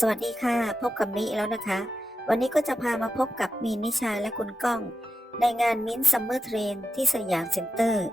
สวัสดีค่ะ พบกับมิแล้วนะคะ วันนี้ก็จะพามาพบกับมีนนิชาและคุณก้อง ในงานมิ้นซัมเมอร์เทรนที่สยามเซ็นเตอร์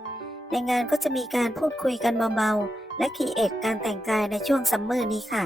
ในงานก็จะมีการพูดคุยกันเบาๆและคีเอทการแต่งกายในช่วงซัมเมอร์นี้ค่ะ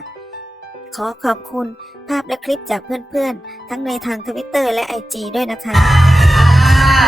ขอขอบคุณภาพและคลิปจากเพื่อนๆ ทั้งในทางทวิตเตอร์และ IG ด้วยนะคะอ่า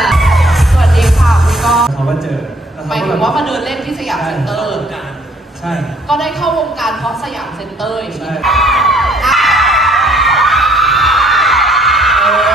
สวัสดีค่ะคุณก้องเขาก็เจอแล้วหเขมายก็ถึงว่ามาเดินเล่นที่สยามเซ็นเตอร์ ใช่ ก็ได้เข้าวงการเพราะสยามเซ็นเตอร์อย่างใช่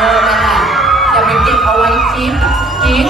ออนั่นแหละอย่าไปเก็บเอาไว้คิดคิด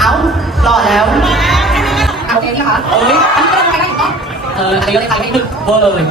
เอ้าหล่อแล้วเอาเองนะคะเอ้ยอันนี้ก็ทำไมได้อีกต้องเอออันนี้ก็เลยใครไม่ถึงเบอร์เลย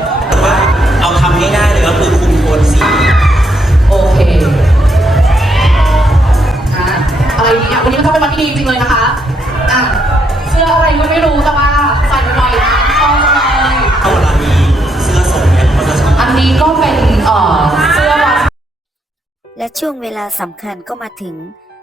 และช่วงเวลาสำคัญก็มาถึง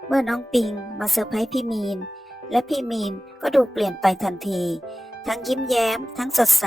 เมื่อน้องปิงมาเซอร์ไพรส์พี่มีน และพี่มีนก็ดูเปลี่ยนไปทันที ทั้งยิ้มแย้ม ทั้งสดใส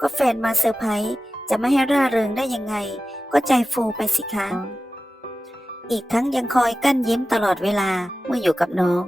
ก็แฟนมาเซอร์ไพรส์จะไม่ให้ร่าเริงได้ยังไง ก็ใจฟูไปสิคะ อีกทั้งยังคอยกั้นยิ้มตลอดเวลาเมื่ออยู่กับน้อง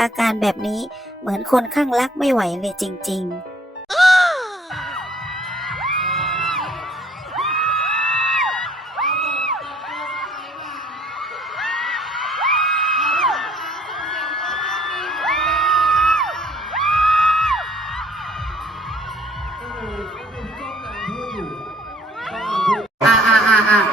อาการแบบนี้เหมือนคนข้างรักไม่ไหวเลยจริง ๆ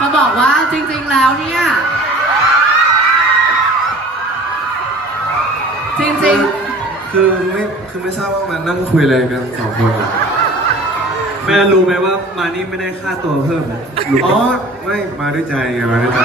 จะบอกว่าจริงๆแล้วเนี่ย จริงคือไม่คือไม่ทราบว่ามันนั่งคุยอะไรกันสองคนอะแม่รู้ไหมว่ามานี่ไม่ได้ค่าตัวเพิ่มนะรู้อ๋อไม่มาด้วยใจไงมาด้วยใจๆ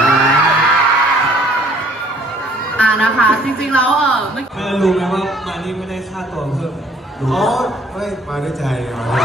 อ่านะคะ จริงๆแล้วเออเมื่อแม่รู้ไหมว่ามานี่ไม่ได้ค่าตัวเพิ่มนะรู้อ๋อไม่มาด้วยใจไงมาด้วยใ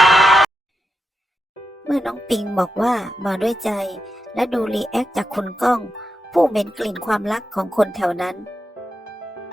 จ เมื่อน้องปิงบอกว่ามาด้วยใจ และดูรีแอคจากคุณก้อง ผู้เหม็นกลิ่นความรักของคนแถวนั้น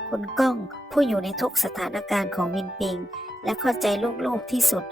คุณก้องผู้อยู่ในทุกสถานการณ์ของวินปิง และเข้าใจลูกๆที่สุด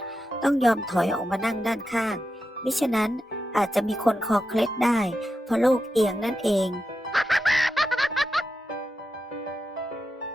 ต้องยอมถอยออกมานั่งด้านข้าง มิฉะนั้นอาจจะมีคนคอเคล็ดได้ เพราะโลกเอียงนั่นเอง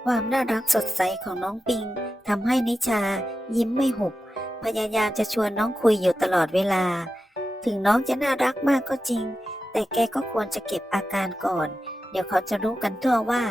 ความน่ารักสดใสของน้องปิงทำให้นิชายิ้มไม่หุบ พยายามจะชวนน้องคุยอยู่ตลอดเวลา ถึงน้องจะน่ารักมากก็จริง แต่แกก็ควรจะเก็บอาการก่อน เดี๋ยวเขาจะรู้กันทั่วว่า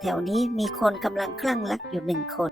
แถวนี้มีคนกำลังคลั่งรักอยู่หนึ่งคน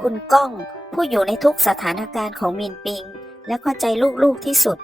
คุณก้องผู้อยู่ในทุกสถานการณ์ของมินปิง และเข้าใจลูกๆที่สุด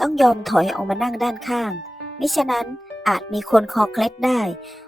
ต้องยอมถอยออกมานั่งด้านข้าง มิฉะนั้นอาจมีคนคอเคล็ดได้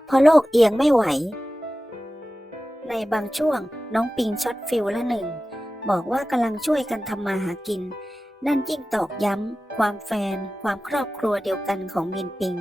เพราะโลกเอียงไม่ไหว ในบางช่วงน้องปิงช็อตฟิลละหนึ่ง บอกว่ากำลังช่วยกันทำมาหากิน นั่นยิ่งตอกย้ำ ความแฟน ความครอบครัวเดียวกันของมินปิง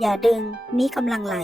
อย่าดึงมีกำลังไหล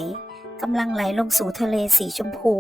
กำลังไหลลงสู่ทะเลสีชมพู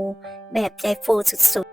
แบบใจฟูสุด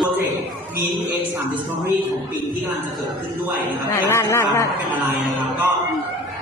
โปรเจกต์มีเอ็กซ์สามดิสคัฟเวอรี่ของปีที่กำลังจะเกิดขึ้นด้วยนะครับลาดลาดลาดเป็นอะไรนะครับก็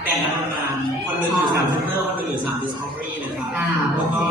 แบ่งกันทำงานคนหนึ่งอยู่สามเซ็นเตอร์คนหนึ่งอยู่สามดิสคัฟเวอรี่นะครับอ่าแล้วก็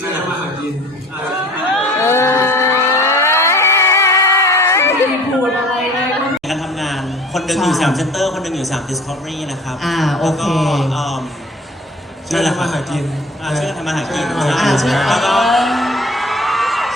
โอเคเอ่อนั่นแหละมาหากินอ่าไม่ได้พูดอะไรเลยการทำงาน คนหนึ่งอยู่สามเซ็นเตอร์ คนหนึ่งอยู่สามดิสคัฟเวอรี่นะครับอ่าโอแล้วเคก็เอ่อนั่นแหละมาหากินอ่าช่วยกันทำมาหากินช่วยกันทำมาหากินอ่าชื่อแล้วก็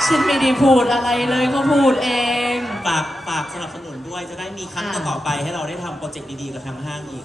ฉันไม่ได้พูดอะไรเลยเขาพูดเองฝากฝากสนับสนุนด้วยจะได้มีครั้งอ่าต่อๆไปให้เราได้ทำโปรเจกต์ดีๆกับทางห้างอีก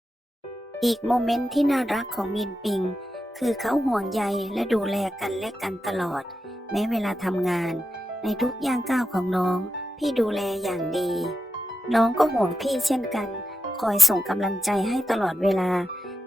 ๆอีกโมเมนต์ที่น่ารักของมินปิง คือเขาห่วงใยและดูแลกันและกันตลอด แม้เวลาทำงาน ในทุกย่างก้าวของน้อง พี่ดูแลอย่างดี น้องก็ห่วงพี่เช่นกัน คอยส่งกำลังใจให้ตลอดเวลา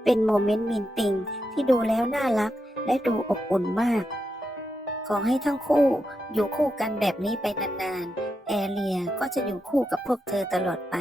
เป็นโมเมนต์มินปิงที่ดูแล้วน่ารัก และดูอบอุ่นมาก ขอให้ทั้งคู่อยู่คู่กันแบบนี้ไปนานๆ แอเรียก็จะอยู่คู่กับพวกเธอตลอดไป